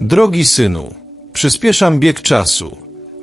Drogi synu, przyspieszam bieg czasu,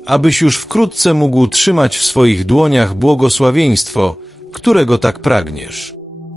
abyś już wkrótce mógł trzymać w swoich dłoniach błogosławieństwo, którego tak pragniesz.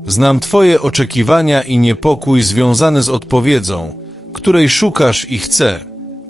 Znam Twoje oczekiwania i niepokój związany z odpowiedzią, której szukasz i chcę,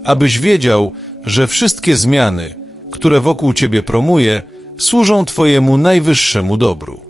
abyś wiedział, że wszystkie zmiany, które wokół Ciebie promuje, służą Twojemu najwyższemu dobru.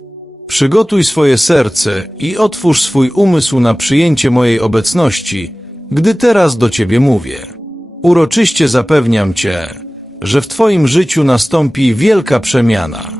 Przygotuj swoje serce i otwórz swój umysł na przyjęcie mojej obecności, gdy teraz do Ciebie mówię. Uroczyście zapewniam Cię, że w Twoim życiu nastąpi wielka przemiana.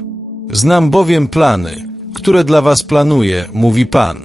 Znam bowiem plany, które dla Was planuję, mówi Pan.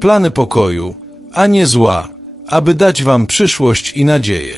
Plany pokoju, a nie zła, aby dać Wam przyszłość i nadzieję.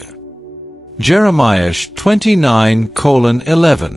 Jeremiah 29 colon 11.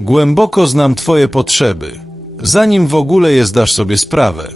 Głęboko znam Twoje potrzeby, zanim w ogóle je zdasz sobie sprawę,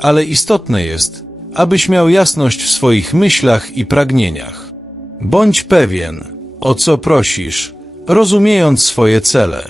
ale istotne jest, abyś miał jasność w swoich myślach i pragnieniach. Bądź pewien, o co prosisz, rozumiejąc swoje cele.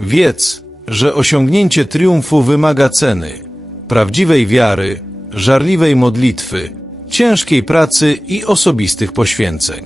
Wiedz, że osiągnięcie triumfu wymaga ceny, prawdziwej wiary, żarliwej modlitwy, ciężkiej pracy i osobistych poświęceń.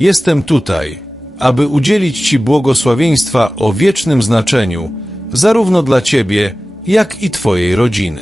Jestem tutaj, aby udzielić Ci błogosławieństwa o wiecznym znaczeniu, zarówno dla Ciebie, jak i Twojej rodziny.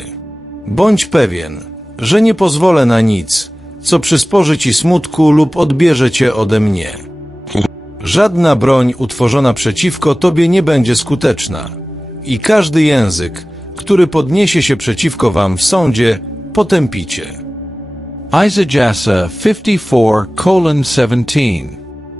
Bądź pewien, że nie pozwolę na nic, co przysporzy Ci smutku lub odbierze Cię ode mnie. Żadna broń utworzona przeciwko Tobie nie będzie skuteczna i każdy język, który podniesie się przeciwko Wam w sądzie, potępicie. Isaiah 54 colon 17.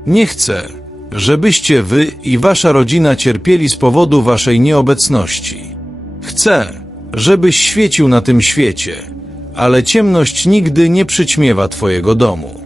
Nie chcę, żebyście wy i wasza rodzina cierpieli z powodu waszej nieobecności. Chcę, żebyś świecił na tym świecie, ale ciemność nigdy nie przyćmiewa twojego domu.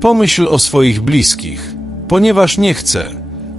Pomyśl o swoich bliskich, ponieważ nie chcę,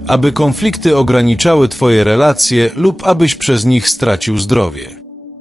aby konflikty ograniczały twoje relacje lub abyś przez nich stracił zdrowie.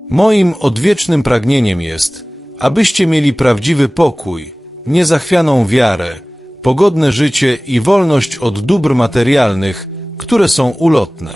Moim odwiecznym pragnieniem jest, abyście mieli prawdziwy pokój, niezachwianą wiarę, pogodne życie i wolność od dóbr materialnych, które są ulotne.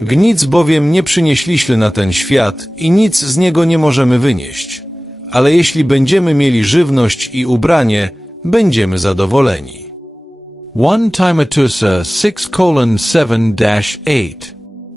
Gnic bowiem nie przynieśliśmy na ten świat i nic z niego nie możemy wynieść. Ale jeśli będziemy mieli żywność i ubranie, będziemy zadowoleni. 1 Timotheus 6 colon 7 dash 8.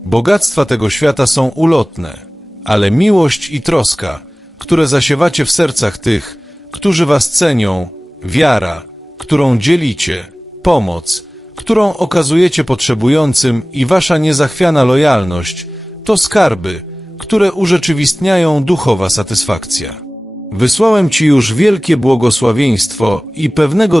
Bogactwa tego świata są ulotne, ale miłość i troska, które zasiewacie w sercach tych, którzy was cenią, wiara, którą dzielicie, pomoc, którą okazujecie potrzebującym i wasza niezachwiana lojalność, to skarby, które urzeczywistniają duchowa satysfakcja. Wysłałem ci już wielkie błogosławieństwo i pewnego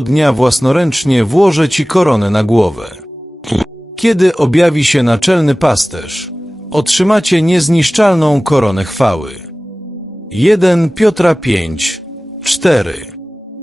dnia własnoręcznie włożę ci koronę na głowę. Kiedy objawi się naczelny pasterz, otrzymacie niezniszczalną koronę chwały. 1 Piotra 5, 4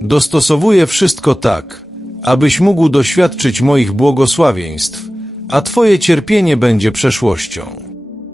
Dostosowuję wszystko tak, abyś mógł doświadczyć moich błogosławieństw, a Twoje cierpienie będzie przeszłością.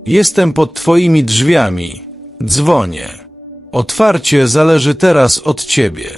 Jestem pod Twoimi drzwiami, dzwonię. Otwarcie zależy teraz od Ciebie.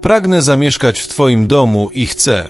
Pragnę zamieszkać w Twoim domu i chcę,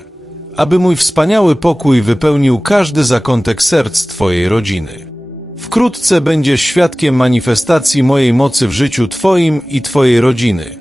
aby mój wspaniały pokój wypełnił każdy zakątek serc Twojej rodziny. Wkrótce będziesz świadkiem manifestacji mojej mocy w życiu Twoim i Twojej rodziny.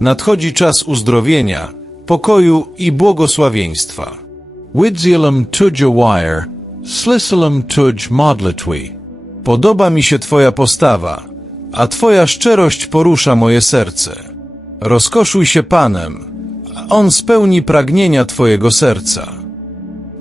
Nadchodzi czas uzdrowienia, pokoju i błogosławieństwa. Widzilam tuja wire, slisalam tuj modlitwi. Podoba mi się Twoja postawa, a Twoja szczerość porusza moje serce. Rozkoszuj się Panem, a On spełni pragnienia Twojego serca.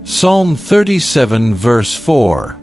Psalm 37 verse 4.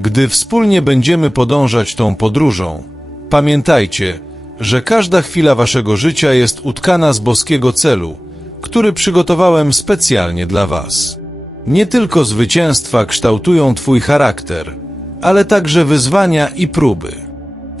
Gdy wspólnie będziemy podążać tą podróżą, pamiętajcie, że każda chwila Waszego życia jest utkana z boskiego celu, który przygotowałem specjalnie dla Was. Nie tylko zwycięstwa kształtują Twój charakter, ale także wyzwania i próby.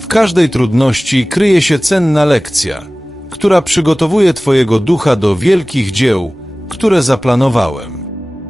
W każdej trudności kryje się cenna lekcja, która przygotowuje Twojego ducha do wielkich dzieł, które zaplanowałem.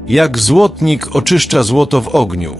Jak złotnik oczyszcza złoto w ogniu,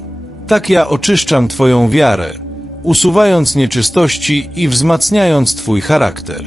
tak ja oczyszczam Twoją wiarę, usuwając nieczystości i wzmacniając Twój charakter.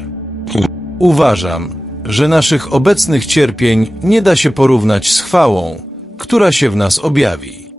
Uważam, że naszych obecnych cierpień nie da się porównać z chwałą, która się w nas objawi.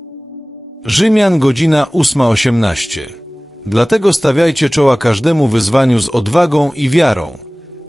Rzymian godzina 8.18 Dlatego stawiajcie czoła każdemu wyzwaniu z odwagą i wiarą,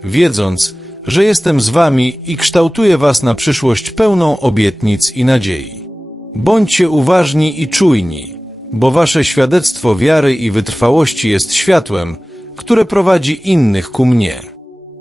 wiedząc, że jestem z wami i kształtuję was na przyszłość pełną obietnic i nadziei. Bądźcie uważni i czujni, bo wasze świadectwo wiary i wytrwałości jest światłem, które prowadzi innych ku mnie.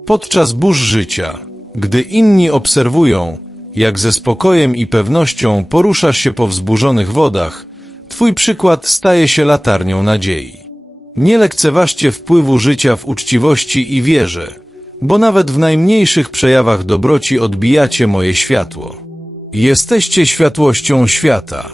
Podczas burz życia, gdy inni obserwują, jak ze spokojem i pewnością poruszasz się po wzburzonych wodach, twój przykład staje się latarnią nadziei. Nie lekceważcie wpływu życia w uczciwości i wierze, bo nawet w najmniejszych przejawach dobroci odbijacie moje światło. Jesteście światłością świata.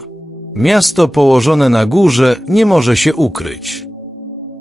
Miasto położone na górze nie może się ukryć.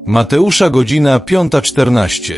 Mateusza godzina 5.14.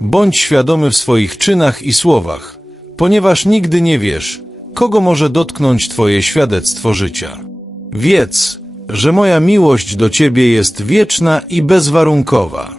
Bądź świadomy w swoich czynach i słowach, ponieważ nigdy nie wiesz, kogo może dotknąć Twoje świadectwo życia. Wiedz, że moja miłość do Ciebie jest wieczna i bezwarunkowa.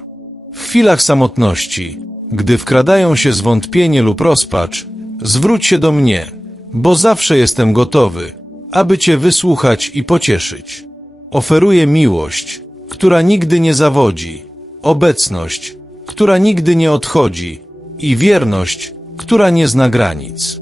W chwilach samotności, gdy wkradają się zwątpienie lub rozpacz, zwróć się do mnie, bo zawsze jestem gotowy, aby Cię wysłuchać i pocieszyć. Oferuję miłość, która nigdy nie zawodzi, obecność, która nigdy nie odchodzi i wierność, która nie zna granic.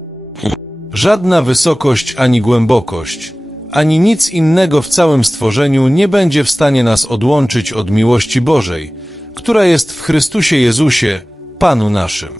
Żadna wysokość ani głębokość, ani nic innego w całym stworzeniu nie będzie w stanie nas odłączyć od miłości Bożej, która jest w Chrystusie Jezusie, Panu naszym.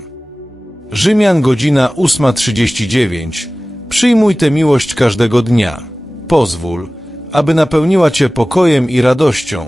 Rzymian godzina 8.39. Przyjmuj tę miłość każdego dnia. Pozwól, aby napełniła Cię pokojem i radością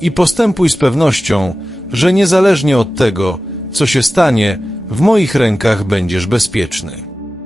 i postępuj z pewnością, że niezależnie od tego, co się stanie, w moich rękach będziesz bezpieczny.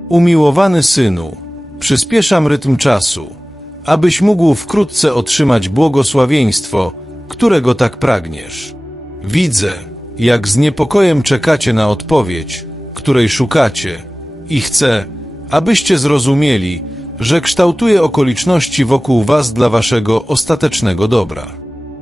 Umiłowany synu, przyspieszam rytm czasu, abyś mógł wkrótce otrzymać błogosławieństwo, którego tak pragniesz. Widzę, jak z niepokojem czekacie na odpowiedź, której szukacie, i chcę, abyście zrozumieli, że kształtuję okoliczności wokół was dla waszego ostatecznego dobra.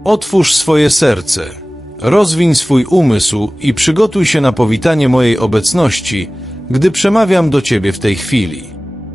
Otwórz swoje serce, rozwiń swój umysł i przygotuj się na powitanie mojej obecności, gdy przemawiam do ciebie w tej chwili.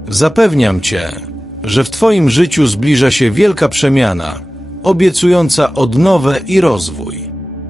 Zapewniam cię, że w twoim życiu zbliża się wielka przemiana, obiecująca odnowę i rozwój.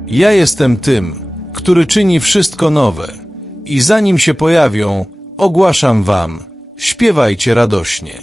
Ja jestem tym, który czyni wszystko nowe i zanim się pojawią, ogłaszam wam, śpiewajcie radośnie.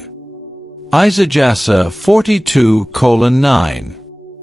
Isaiah 42 colon 9.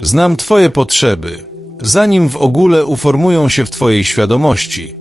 Znam Twoje potrzeby, zanim w ogóle uformują się w Twojej świadomości,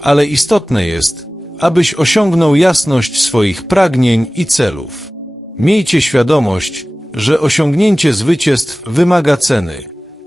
ale istotne jest, abyś osiągnął jasność swoich pragnień i celów. Miejcie świadomość, że osiągnięcie zwycięstw wymaga ceny,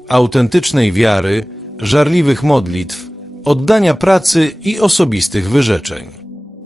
autentycznej wiary, żarliwych modlitw, oddania pracy i osobistych wyrzeczeń.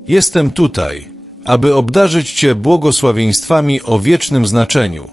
Jestem tutaj, aby obdarzyć Cię błogosławieństwami o wiecznym znaczeniu,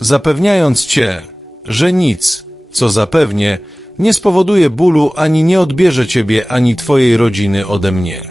zapewniając Cię, że nic, co zapewnię, nie spowoduje bólu ani nie odbierze Ciebie ani Twojej rodziny ode mnie.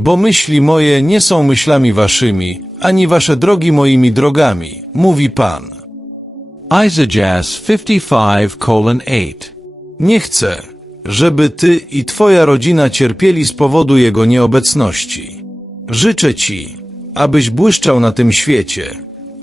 Bo myśli moje nie są myślami Waszymi, ani Wasze drogi moimi drogami, mówi Pan. Isaiah 55 colon 8. Nie chcę, żeby Ty i Twoja rodzina cierpieli z powodu Jego nieobecności. Życzę Ci, abyś błyszczał na tym świecie,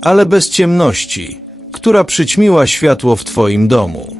ale bez ciemności, która przyćmiła światło w Twoim domu.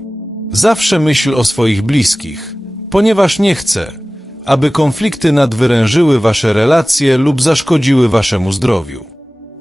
Zawsze myśl o swoich bliskich, ponieważ nie chcę, aby konflikty nadwyrężyły Wasze relacje lub zaszkodziły Waszemu zdrowiu.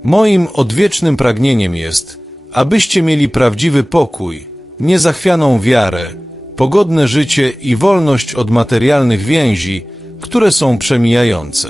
Moim odwiecznym pragnieniem jest, abyście mieli prawdziwy pokój, niezachwianą wiarę, pogodne życie i wolność od materialnych więzi, które są przemijające.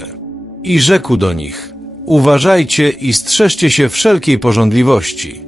I rzekł do nich: Uważajcie i strzeżcie się wszelkiej porządliwości,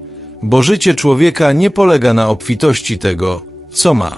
bo życie człowieka nie polega na obfitości tego, co ma.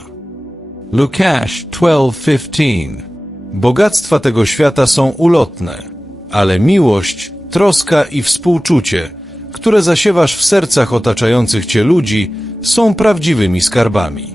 Lukasz 12:15. Bogactwa tego świata są ulotne, ale miłość, troska i współczucie, które zasiewasz w sercach otaczających cię ludzi, są prawdziwymi skarbami.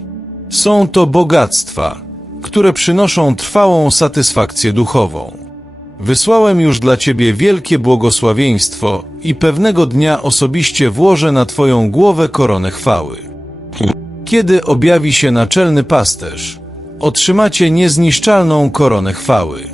Są to bogactwa, które przynoszą trwałą satysfakcję duchową. Wysłałem już dla ciebie wielkie błogosławieństwo i pewnego dnia osobiście włożę na twoją głowę koronę chwały. Kiedy objawi się naczelny pasterz, otrzymacie niezniszczalną koronę chwały.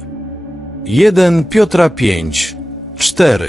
1 Piotra 5, 4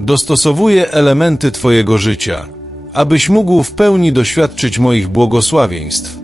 Dostosowuję elementy Twojego życia, abyś mógł w pełni doświadczyć moich błogosławieństw,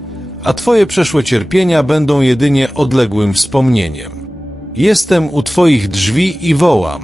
a Twoje przeszłe cierpienia będą jedynie odległym wspomnieniem. Jestem u Twoich drzwi i wołam.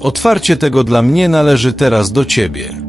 Otwarcie tego dla mnie należy teraz do Ciebie.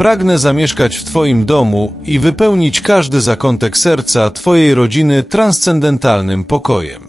Pragnę zamieszkać w Twoim domu i wypełnić każdy zakątek serca Twojej rodziny transcendentalnym pokojem.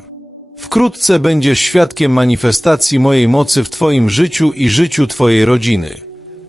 Wkrótce będziesz świadkiem manifestacji mojej mocy w Twoim życiu i życiu Twojej rodziny.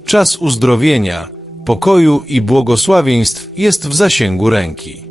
Czas uzdrowienia, pokoju i błogosławieństw jest w zasięgu ręki.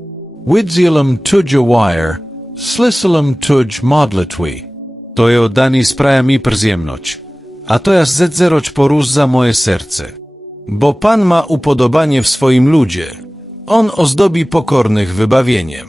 Widzielum tuja wire, slisalum tuj modlitwi. To je oddani spraja mi przyjemność, a to ja zeroć poróz za moje serce. Bo Pan ma upodobanie w swoim ludzie. On ozdobi pokornych wybawieniem.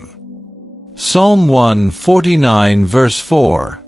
Psalm 149 verse 4.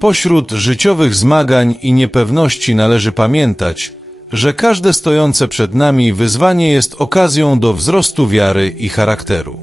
Pośród życiowych zmagań i niepewności należy pamiętać, że każde stojące przed nami wyzwanie jest okazją do wzrostu wiary i charakteru.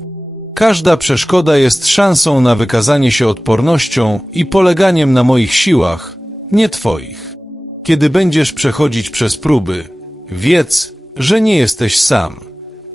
Każda przeszkoda jest szansą na wykazanie się odpornością i poleganiem na moich siłach, nie Twoich. Kiedy będziesz przechodzić przez próby, wiedz, że nie jesteś sam.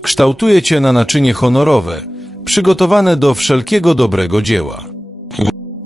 Kształtuje Cię na naczynie honorowe, przygotowane do wszelkiego dobrego dzieła.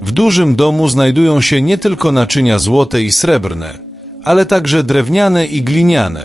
W dużym domu znajdują się nie tylko naczynia złote i srebrne, ale także drewniane i gliniane,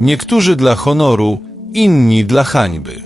niektórzy dla honoru, inni dla hańby.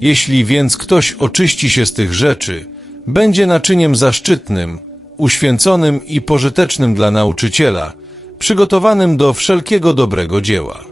Jeśli więc ktoś oczyści się z tych rzeczy, będzie naczyniem zaszczytnym, uświęconym i pożytecznym dla nauczyciela, przygotowanym do wszelkiego dobrego dzieła.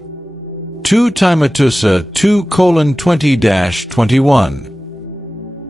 2 Timotheus 2 colon 20 dash 21.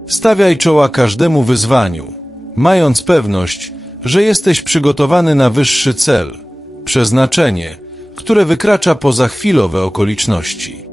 Stawiaj czoła każdemu wyzwaniu, mając pewność, że jesteś przygotowany na wyższy cel, przeznaczenie, które wykracza poza chwilowe okoliczności.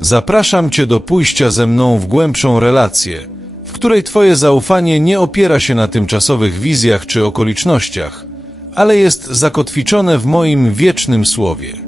Zapraszam Cię do pójścia ze mną w głębszą relację, w której Twoje zaufanie nie opiera się na tymczasowych wizjach czy okolicznościach, ale jest zakotwiczone w moim wiecznym słowie.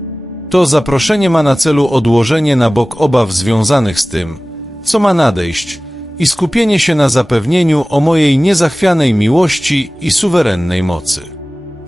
To zaproszenie ma na celu odłożenie na bok obaw związanych z tym, co ma nadejść, i skupienie się na zapewnieniu o mojej niezachwianej miłości i suwerennej mocy.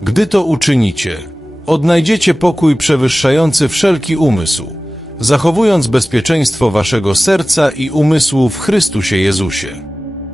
Gdy to uczynicie, odnajdziecie pokój przewyższający wszelki umysł, zachowując bezpieczeństwo waszego serca i umysłu w Chrystusie Jezusie.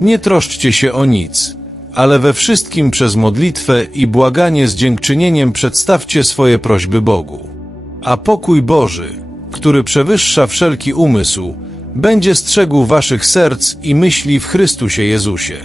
Nie troszczcie się o nic, ale we wszystkim przez modlitwę i błaganie z dziękczynieniem przedstawcie swoje prośby Bogu. A pokój Boży, który przewyższa wszelki umysł, będzie strzegł waszych serc i myśli w Chrystusie Jezusie.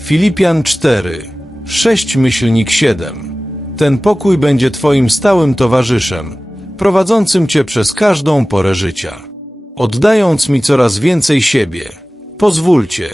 Filipian 4, 6 myślnik 7. Ten pokój będzie twoim stałym towarzyszem, prowadzącym cię przez każdą porę życia. Oddając mi coraz więcej siebie, pozwólcie,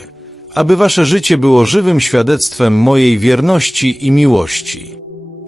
aby wasze życie było żywym świadectwem mojej wierności i miłości.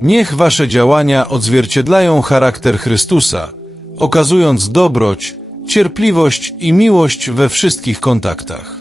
Niech wasze działania odzwierciedlają charakter Chrystusa, okazując dobroć, cierpliwość i miłość we wszystkich kontaktach.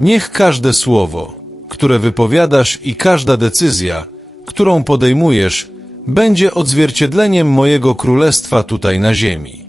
Niech każde słowo, które wypowiadasz i każda decyzja, którą podejmujesz, będzie odzwierciedleniem mojego królestwa tutaj na ziemi.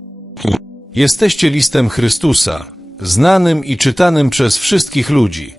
Jesteście listem Chrystusa, znanym i czytanym przez wszystkich ludzi.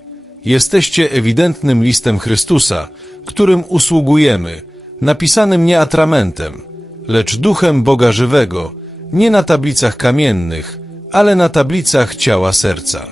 Jesteście ewidentnym listem Chrystusa, którym usługujemy, napisanym nie atramentem, lecz duchem Boga żywego, nie na tablicach kamiennych, ale na tablicach ciała serca.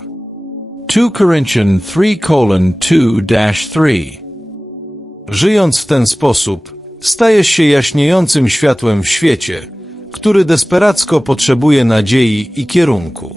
2 Corinthians 3 colon 2 dash 3. Żyjąc w ten sposób, stajesz się jaśniejącym światłem w świecie, który desperacko potrzebuje nadziei i kierunku.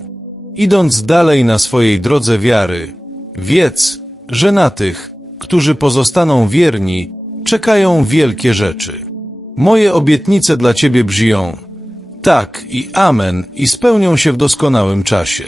Idąc dalej na swojej drodze wiary, wiedz, że na tych, którzy pozostaną wierni, czekają wielkie rzeczy. Moje obietnice dla Ciebie brzmią tak i amen i spełnią się w doskonałym czasie.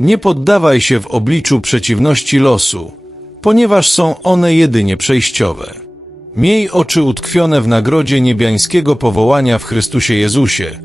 Nie poddawaj się w obliczu przeciwności losu, ponieważ są one jedynie przejściowe. Miej oczy utkwione w nagrodzie niebiańskiego powołania w Chrystusie Jezusie,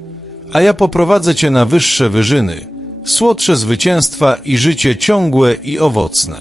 a ja poprowadzę Cię na wyższe wyżyny, słodsze zwycięstwa i życie ciągłe i owocne.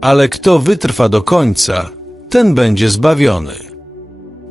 Ale kto wytrwa do końca, ten będzie zbawiony.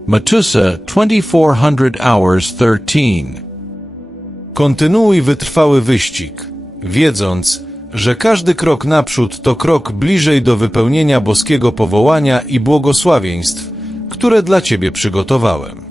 Matusa 2400 hours 13. Kontynuuj wytrwały wyścig, wiedząc, że każdy krok naprzód to krok bliżej do wypełnienia boskiego powołania i błogosławieństw, które dla Ciebie przygotowałem.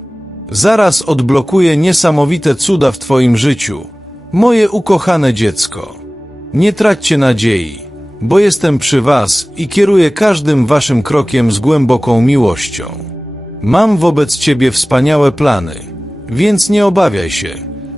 Zaraz odblokuję niesamowite cuda w Twoim życiu, moje ukochane dziecko. Nie traćcie nadziei, bo jestem przy was i kieruję każdym waszym krokiem z głęboką miłością. Mam wobec ciebie wspaniałe plany, więc nie obawiaj się,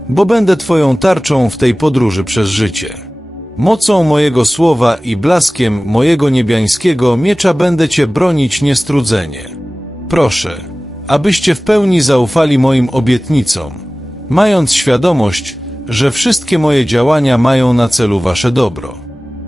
bo będę twoją tarczą w tej podróży przez życie. Mocą mojego słowa i blaskiem mojego niebiańskiego miecza będę cię bronić niestrudzenie. Proszę, abyście w pełni zaufali moim obietnicom, mając świadomość, że wszystkie moje działania mają na celu wasze dobro.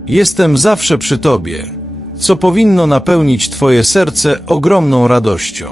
Jestem zawsze przy tobie, co powinno napełnić twoje serce ogromną radością.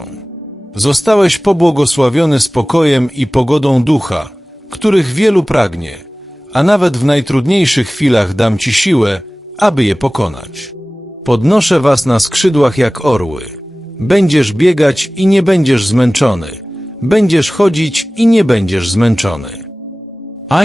Zostałeś pobłogosławiony spokojem i pogodą ducha, których wielu pragnie, a nawet w najtrudniejszych chwilach dam ci siłę, aby je pokonać. Podnoszę was na skrzydłach jak orły. Będziesz biegać i nie będziesz zmęczony. Będziesz chodzić i nie będziesz zmęczony.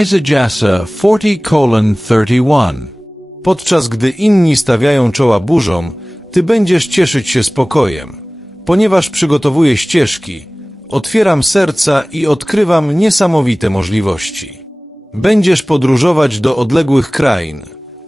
Isajasa 40 colon 31. Podczas gdy inni stawiają czoła burzom, ty będziesz cieszyć się spokojem, ponieważ przygotowuję ścieżki, otwieram serca i odkrywam niesamowite możliwości. Będziesz podróżować do odległych krain,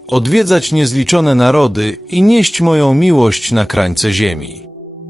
odwiedzać niezliczone narody i nieść moją miłość na krańce ziemi.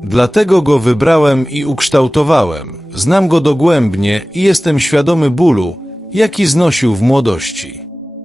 Dlatego go wybrałem i ukształtowałem, znam go dogłębnie i jestem świadomy bólu, jaki znosił w młodości.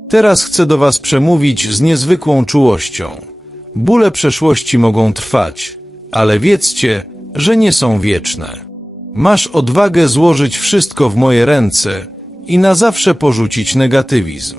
Teraz chcę do Was przemówić z niezwykłą czułością. Bóle przeszłości mogą trwać, ale wiedzcie, że nie są wieczne. Masz odwagę złożyć wszystko w moje ręce i na zawsze porzucić negatywizm.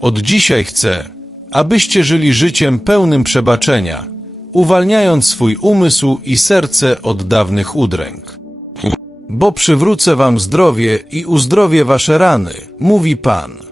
Od dzisiaj chcę, abyście żyli życiem pełnym przebaczenia, uwalniając swój umysł i serce od dawnych udręk. Bo przywrócę Wam zdrowie i uzdrowię Wasze rany, mówi Pan.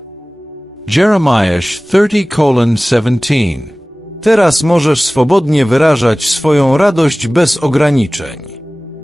Jeremiah 30 colon 17. Teraz możesz swobodnie wyrażać swoją radość bez ograniczeń.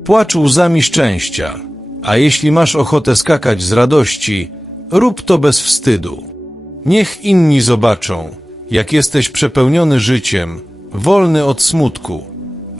Płacz łzami szczęścia, a jeśli masz ochotę skakać z radości, rób to bez wstydu. Niech inni zobaczą, jak jesteś przepełniony życiem, wolny od smutku,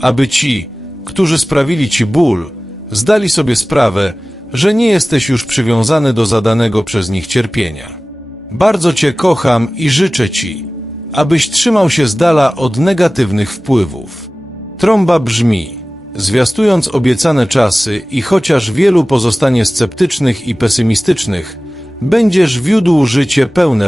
aby ci, którzy sprawili ci ból, zdali sobie sprawę, że nie jesteś już przywiązany do zadanego przez nich cierpienia. Bardzo Cię kocham i życzę Ci, abyś trzymał się z dala od negatywnych wpływów. Trąba brzmi, zwiastując obiecane czasy i chociaż wielu pozostanie sceptycznych i pesymistycznych, będziesz wiódł życie pełne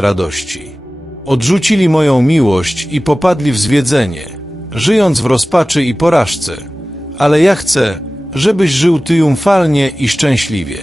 radości. Odrzucili moją miłość i popadli w zwiedzenie, żyjąc w rozpaczy i porażce, ale ja chcę, żebyś żył triumfalnie i szczęśliwie.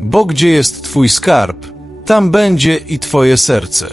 Bo gdzie jest Twój skarb, tam będzie i Twoje serce.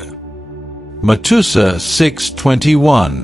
Matusa 6:21.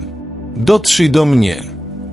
Dotrzyj do mnie,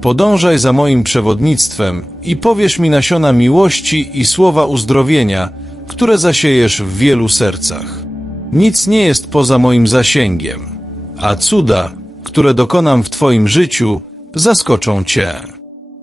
podążaj za moim przewodnictwem i powiesz mi nasiona miłości i słowa uzdrowienia, które zasiejesz w wielu sercach. Nic nie jest poza moim zasięgiem, a cuda, które dokonam w Twoim życiu, zaskoczą Cię.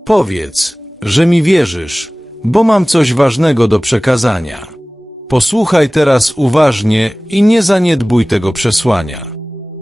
Powiedz, że mi wierzysz, bo mam coś ważnego do przekazania. Posłuchaj teraz uważnie i nie zaniedbuj tego przesłania.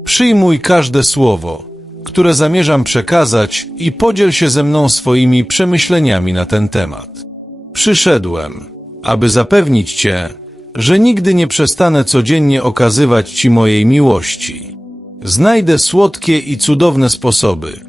Przyjmuj każde słowo, które zamierzam przekazać i podziel się ze mną swoimi przemyśleniami na ten temat. Przyszedłem, aby zapewnić Cię, że nigdy nie przestanę codziennie okazywać Ci mojej miłości. Znajdę słodkie i cudowne sposoby,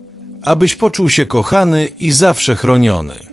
abyś poczuł się kochany i zawsze chroniony.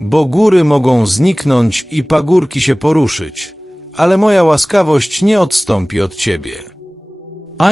Bo góry mogą zniknąć i pagórki się poruszyć, ale moja łaskawość nie odstąpi od Ciebie.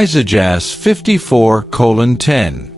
Isaiah 54 colon 10.